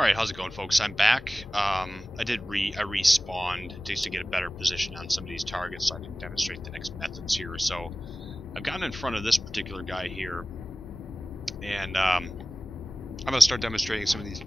Alright, how's it going folks? I'm back. Um, I did re I respawned just to get a better position on some of these targets so I can demonstrate the next methods here. So I've gotten in front of this particular guy here and um, I'm going to start demonstrating some of these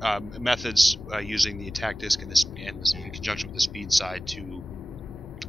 uh, methods uh, using the attack disc and, this, and this, in conjunction with the speed side to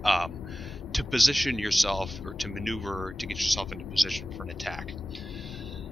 um, to position yourself or to maneuver to get yourself into position for an attack.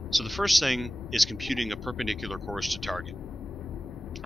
So the first thing is computing a perpendicular course to target.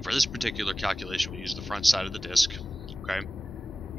For this particular calculation, we use the front side of the disk, okay?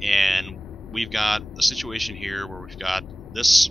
And we've got a situation here where we've got this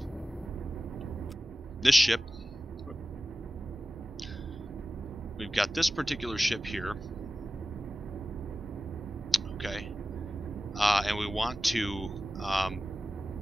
this ship. We've got this particular ship here, okay? Uh, and we want to um,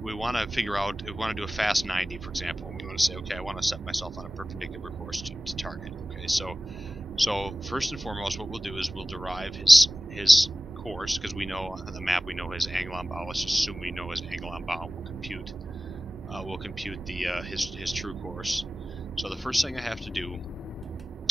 we want to figure out we want to do a fast 90 for example and we want to say okay I want to set myself on a perpendicular course to, to target okay so so first and foremost, what we'll do is we'll derive his his course because we know on the map we know his angle on bow. Let's assume we know his angle on bow. We'll compute uh, we'll compute the uh, his his true course. So the first thing I have to do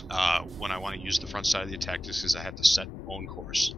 uh, when I want to use the front side of the attack disc is I have to set own course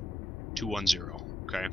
210. Okay,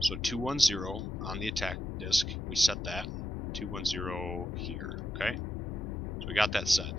so 210 on the attack disc. We set that 210 here. Okay, so we got that set.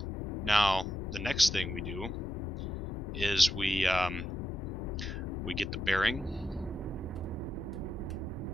Now the next thing we do is we um, we get the bearing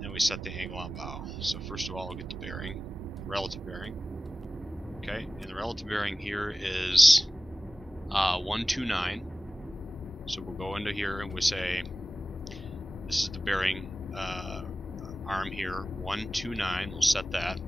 and we set the angle on bow. So first of all, we'll get the bearing, relative bearing. Okay, and the relative bearing here is uh, 129. So we'll go into here and we say this is the bearing uh, arm here, 129. We'll set that.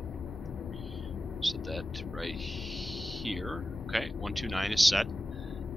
Set that right here. Okay, 129 is set.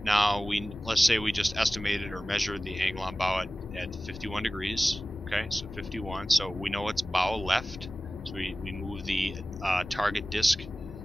Now we let's say we just estimated or measured the angle on bow at, at 51 degrees. Okay, so 51. So we know it's bow left. So we, we move the uh, target disc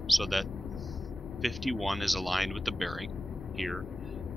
so that 51 is aligned with the bearing here.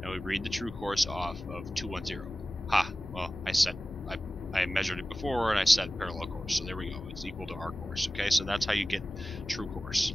And we read the true course off of 210. Ha! Well, I set I, I measured it before and I set parallel course. So there we go. It's equal to our course. Okay, so that's how you get true course.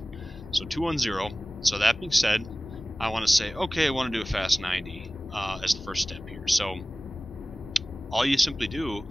So 210. So that being said, I want to say, okay, I want to do a fast 90 uh, as the first step here. So all you simply do,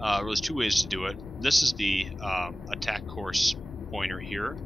uh, there's two ways to do it. This is the uh, attack course pointer here.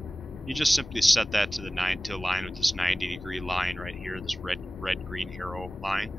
You just simply set that to the nine to align with this 90 degree line right here, this red red green arrow line,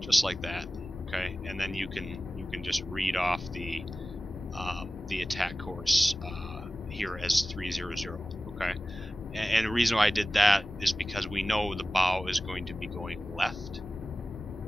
just like that. Okay, and then you can you can just read off the um, the attack course uh, here as 300. Okay, and the reason why I did that is because we know the bow is going to be going left.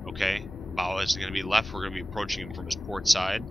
Okay, bow is going to be left. We're going to be approaching him from his port side,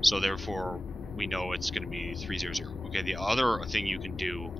so therefore we know it's going to be 300. Okay, the other thing you can do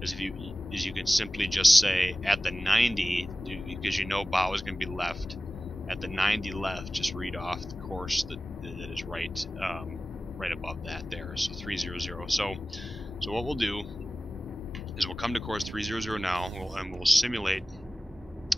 is if you is you can simply just say at the 90 because you know bow is going to be left. At the 90 left, just read off the course that that is right um, right above that there. So 300. So so what we'll do is we'll come to course 300 now, we'll, and we'll simulate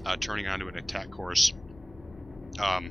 uh, turning onto an attack course. Um,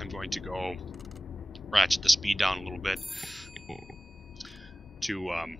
I'm going to go ratchet the speed down a little bit to um,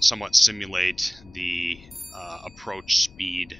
somewhat simulate the uh, approach speed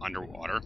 underwater.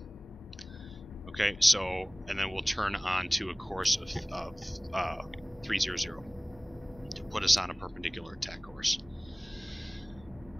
Okay, so, and then we'll turn on to a course of, of uh, 300 to put us on a perpendicular attack course.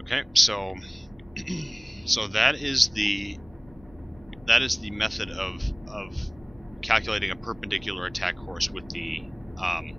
Okay, so so that is the that is the method of of calculating a perpendicular attack course with the um,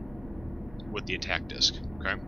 with the attack disc. Okay.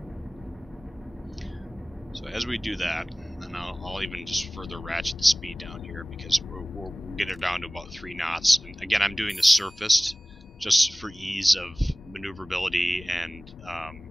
So as we do that, and I'll, I'll even just further ratchet the speed down here because we're, we'll get it down to about three knots. And again, I'm doing the surfaced just for ease of maneuverability and um,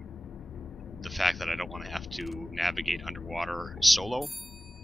the fact that I don't want to have to navigate underwater solo.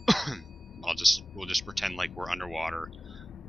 I'll just we'll just pretend like we're underwater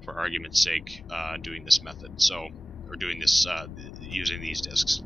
for argument's sake uh, doing this method. So or doing this uh, using these discs.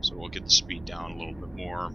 So we'll get the speed down a little bit more.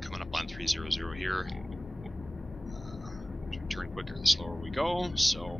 Coming up on 300 here. Uh, turn quicker the slower we go. So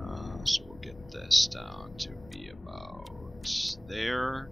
uh, so we'll get this down to be about there.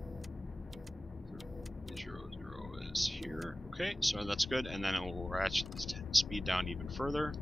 Here. Okay, so that's good, and then it will ratchet the speed down even further.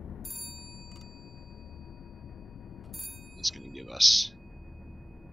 is going to give us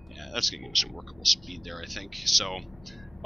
yeah, that's going to give us a workable speed there, I think. So,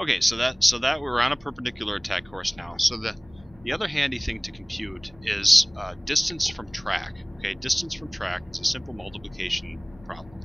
okay, so that so that we're on a perpendicular attack course now. So the the other handy thing to compute is uh, distance from track. Okay, distance from track. It's a simple multiplication problem,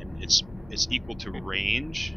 and it's it's equal to range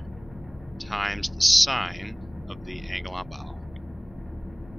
times the sine of the angle on bow.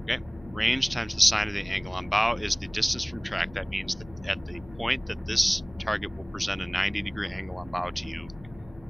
Okay, range times the sine of the angle on bow is the distance from track. That means that at the point that this target will present a 90 degree angle on bow to you,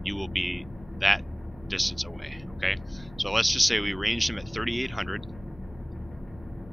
you will be that distance away. Okay, so let's just say we ranged him at 3,800.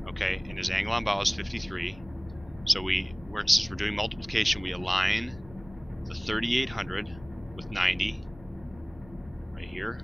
Okay, and his angle on bow is 53. So we, since we're doing multiplication, we align the 3,800 with 90 right here,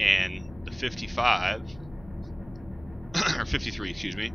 and the 55 or 53, excuse me.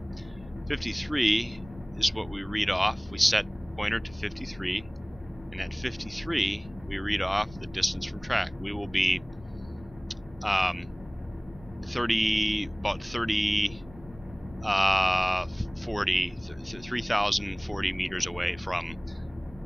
53 is what we read off. We set pointer to 53, and at 53 we read off the distance from track. We will be um, 30, about 30, uh, 40, 3,040 meters away from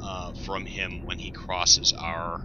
uh, from him when he crosses our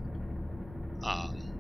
um,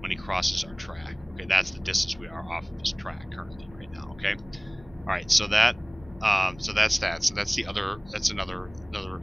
when he crosses our track. Okay, that's the distance we are off of his track currently right now. Okay, all right. So that um, so that's that. So that's the other. That's another another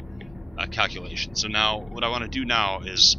uh, calculation. So now what I want to do now is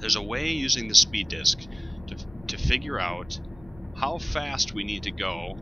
there's a way using the speed disk to, to figure out how fast we need to go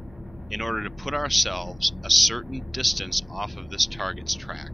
in order to put ourselves a certain distance off of this target's track.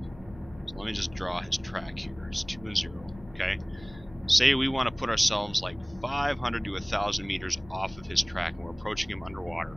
So let me just draw his track here. It's 2 and 0, okay? Say we want to put ourselves like 500 to 1,000 meters off of his track and we're approaching him underwater.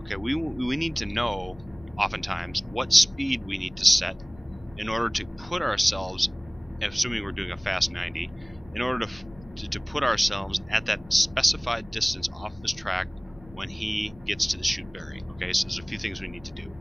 Okay, we, we need to know, oftentimes, what speed we need to set in order to put ourselves, assuming we're doing a fast 90, in order to, to, to put ourselves at that specified distance off his track when he gets to the shoot bearing. Okay, so there's a few things we need to do,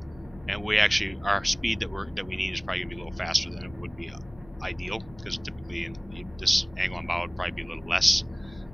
and we actually our speed that we're that we need is probably gonna be a little faster than it would be uh, ideal because typically in, this angle on bow would probably be a little less.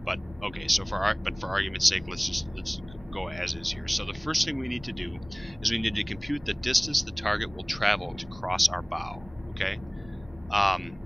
But okay, so for our, but for argument's sake, let's just let's go as is here. So the first thing we need to do is we need to compute the distance the target will travel to cross our bow. Okay. Um,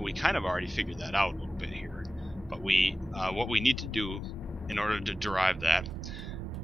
we kind of already figured that out a little bit here. But we, uh, what we need to do in order to derive that,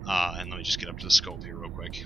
uh, and let me just get up to the scope here real quick.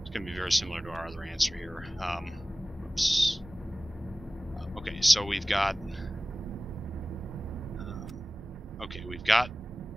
It's going to be very similar to our other answer here. Um, oops. Uh, okay, so we've got. Um, okay, we've got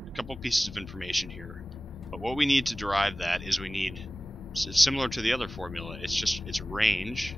a couple pieces of information here, but what we need to derive that is we need. Similar to the other formula. It's just it's range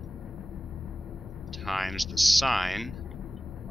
times the sine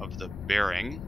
of the bearing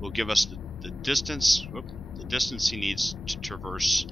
will give us the, the distance whoop, the distance he needs to traverse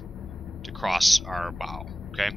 to cross our bow. Okay,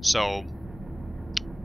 so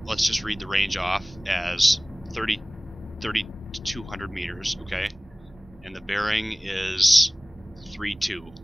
let's just read the range off as 30, 3,200 meters. Okay, and the bearing is 3.2.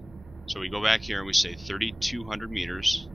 So we go back here and we say 3,200 meters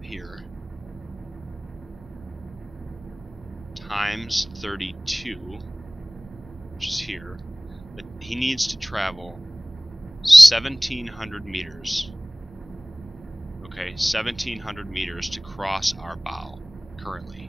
here times 32, which is here, but he needs to travel 1,700 meters. Okay, 1,700 meters to cross our bow currently.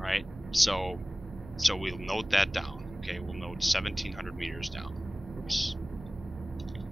Right, so so we'll note that down. Okay, we'll note 1,700 meters down. Oops,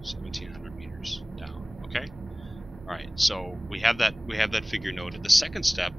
1,700 meters down. Okay. All right, so we have that we have that figure noted. The second step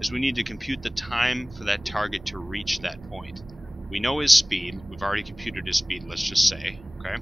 is we need to compute the time for that target to reach that point. We know his speed. We've already computed his speed, let's just say. Okay?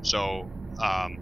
So, um,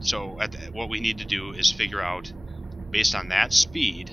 so the, what we need to do is figure out, based on that speed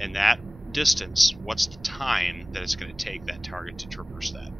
and that distance, what's the time that it's going to take that target to traverse that.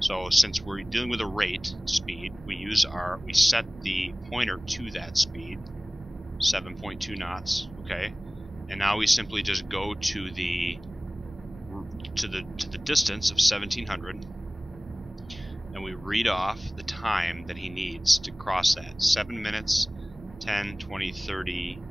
So since we're dealing with a rate speed, we use our we set the pointer to that speed, 7.2 knots. Okay, and now we simply just go to the to the to the distance of 1700 and we read off the time that he needs to cross that 7 minutes 10 20 30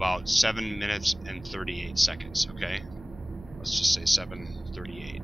about 7 minutes and 38 seconds okay let's just say 738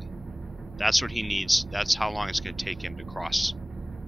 that's what he needs that's how long it's going to take him to cross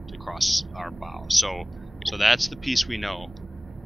to cross our bow so so that's the piece we know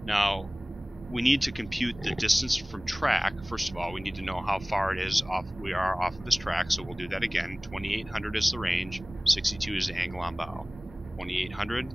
now we need to compute the distance from track. First of all, we need to know how far it is off we are off of this track, so we'll do that again. 2800 is the range, 62 is the angle on bow. 2800,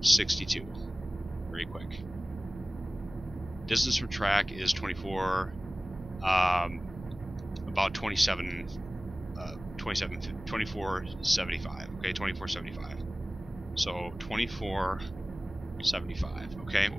62. Very quick. Distance from track is 24, um, about 27, uh, 27, 2475. Okay, 2475. So 2475. Okay.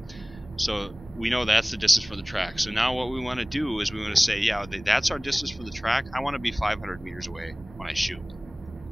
So we know that's the distance from the track. So now what we want to do is we want to say, yeah, that's our distance for the track. I want to be 500 meters away when I shoot.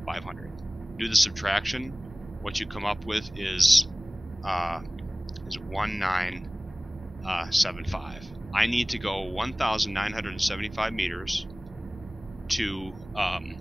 500. Do the subtraction. What you come up with is uh, is 1975. Uh, I need to go 1,975 meters to um,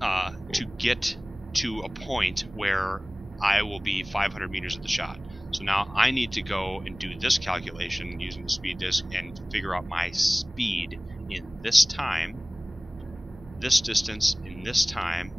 uh, to get to a point where I will be 500 meters at the shot. So now I need to go and do this calculation using the speed disk and figure out my speed in this time, this distance in this time,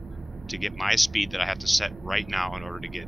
to get my speed that I have to set right now in order to get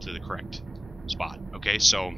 to the correct spot. Okay, so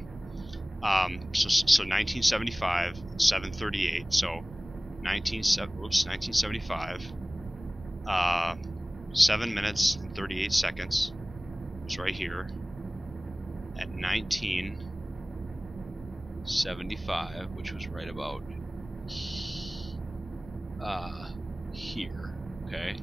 um, so, so 1975, 738. So 19, oops, 1975, uh, 7 minutes and 38 seconds. It's right here at 1975, which was right about uh, here. Okay.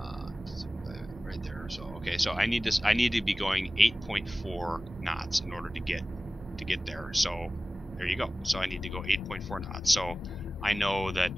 Uh, right there. So okay, so I need this. I need to be going 8.4 knots in order to get to get there. So there you go. So I need to go 8.4 knots. So I know that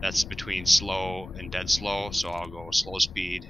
that's between slow and dead slow. So I'll go slow speed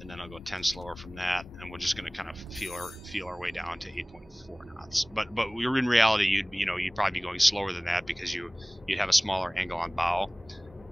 and then I'll go 10 slower from that, and we're just going to kind of feel our feel our way down to 8.4 knots. But but we're in reality, you'd you know you'd probably be going slower than that because you you'd have a smaller angle on bow.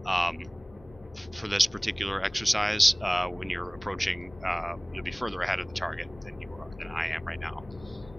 Um, for this particular exercise, uh, when you're approaching, uh, you'll be further ahead of the target than you are than I am right now.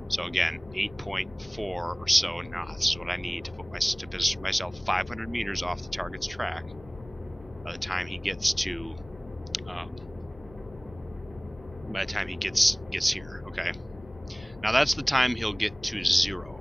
So again, 8.4 or so knots is what I need to put my to position myself 500 meters off the target's track by the time he gets to um, by the time he gets gets here. Okay. Now that's the time he'll get to zero.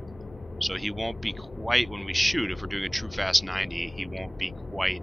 So he won't be quite when we shoot. If we're doing a true fast 90, he won't be quite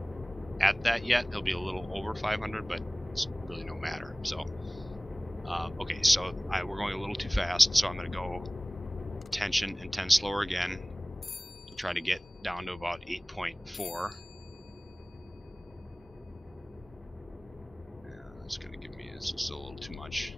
at that yet. He'll be a little over 500, but it's really no matter. So, uh, okay, so I, we're going a little too fast, so I'm going to go tension and 10 slower again try to get down to about 8.4. It's going to give me, it's just a little too much.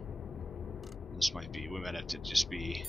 This might be, we might have to just be,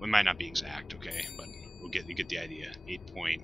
we might not be exact, okay, but we'll get, you get the idea. 8 point,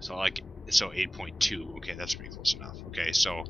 so like, so 8.2, okay, that's pretty close enough. Okay, so,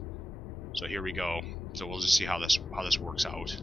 so here we go. So we'll just see how this, how this works out.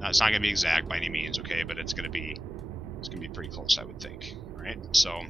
Now, it's not going to be exact by any means, okay, but it's going to be, it's going to be pretty close, I would think. All right, so,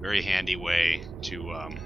very handy way to, um,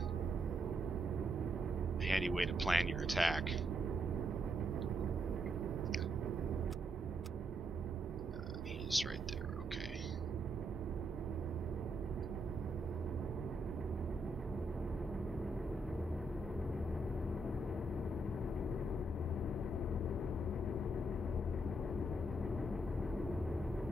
handy way to plan your attack. Uh, he's right there, okay.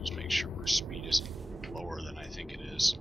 Just make sure our speed is lower than I think it is.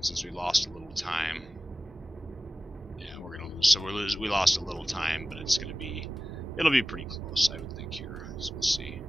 Since we lost a little time, Yeah, we're gonna lose. so we lose, we lost a little time, but it's to be, it'll be pretty close, I would think here. So we'll see.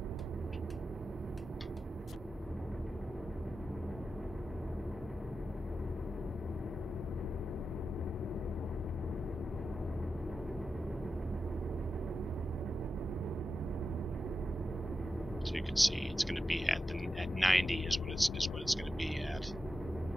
So you can see it's going to be at the at 90 is what it's is what it's going to be at.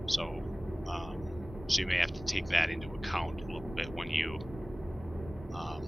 So um, so you may have to take that into account a little bit when you um,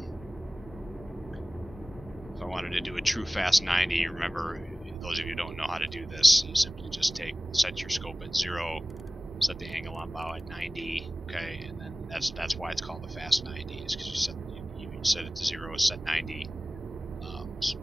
if I wanted to do a true fast 90 remember those of you don't know how to do this you simply just take set your scope at zero set the angle on bow at 90 okay and then that's that's why it's called the fast 90 is because you set you, you set it to zero set 90 um, so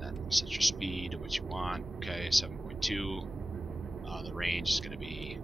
then set your speed to what you want okay 7.2 uh, the range is going to be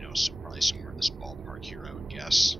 you know so probably somewhere in this ballpark here I would guess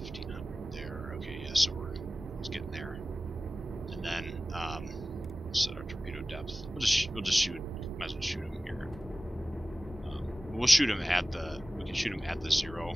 1500 there. Okay, yeah, so we're getting there. and then um, set our torpedo depth. We'll just we'll just shoot. Might as well shoot him here. Um, we'll shoot him at the. We can shoot him at the zero.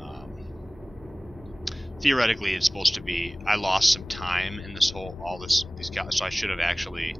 Um, theoretically, it's supposed to be. I lost some time in this whole all this these guys, so I should have actually.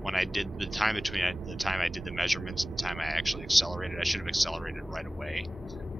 When I did the time between the time I did the measurements and the time I actually accelerated, I should have accelerated right away.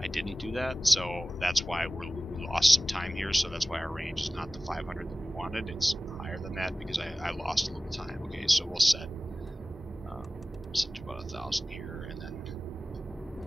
I didn't do that, so that's why we lost some time here. So that's why our range is not the 500 that we wanted. It's higher than that because I, I lost a little time. Okay, so we'll set um, set to about a thousand here, and then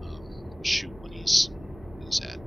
um, shoot when he's he's at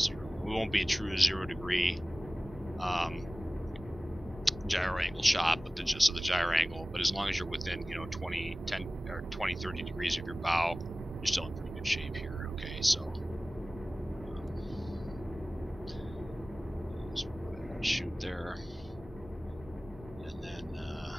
zero. We won't be true zero degree um, gyro angle shot, but the just so the gyro angle. But as long as you're within you know 20, 10 or 20, 30 degrees of your bow, you're still in pretty good shape here. Okay, so. shoot there and then uh,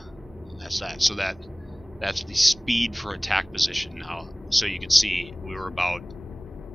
that's that so that that's the speed for attack position now so you can see we were about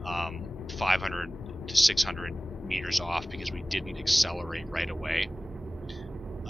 um, 500 to 600 meters off because we didn't accelerate right away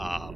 um,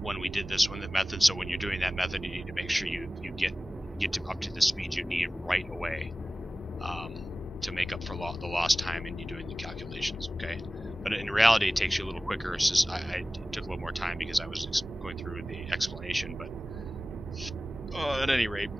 when we did this one the method so when you're doing that method you need to make sure you you get get to up to the speed you need right away um, to make up for lo the lost time in you doing the calculations okay but in reality, it takes you a little quicker. It's just, I, I took a little more time because I was going through the explanation. But uh, at any rate,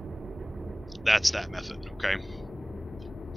that's that method. Okay.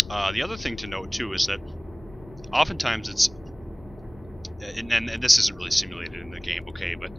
Uh, the other thing to note too is that oftentimes it's, and, and, this isn't really simulated in the game, okay, but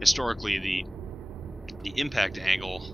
historically the the impact angle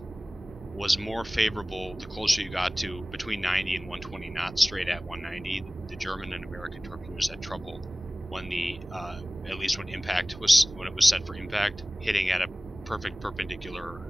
was more favorable the closer you got to between 90 and 120 knots straight at 190. The German and American torpedoes had trouble when the uh, at least when impact was when it was set for impact, hitting at a perfect perpendicular.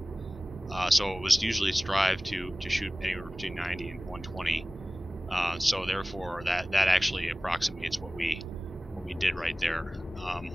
Uh, so it was usually strive to to shoot anywhere between 90 and 120. Uh, so therefore, that that actually approximates what we we did right there. Um,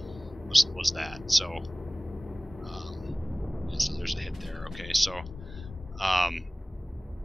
was was that so? Um, so there's a hit there. Okay, so um,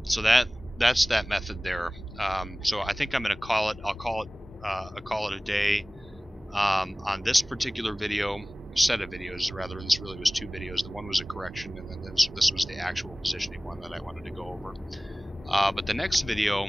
so that that's that method there. Um, so I think I'm to call it. I'll call it. Uh, call it a day. Um, on this particular video, set of videos rather, this really was two videos. The one was a correction, and then this, this was the actual positioning one that I wanted to go over. Uh, but the next video,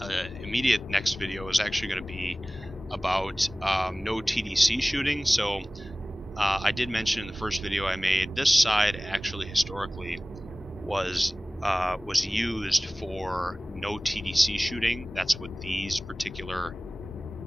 uh, immediate next video, is actually going to be about um, no TDC shooting. So uh, I did mention in the first video I made, this side actually historically was uh, was used for no TDC shooting. That's what these particular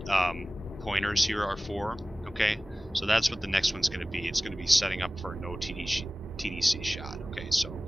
um, pointers here are for. Okay, so that's what the next one's going to be. It's going to be setting up for a no TDC, TDC shot. Okay, so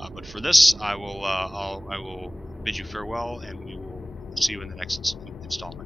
uh, but for this, I will uh, I'll, I will bid you farewell, and we will see you in the next installment.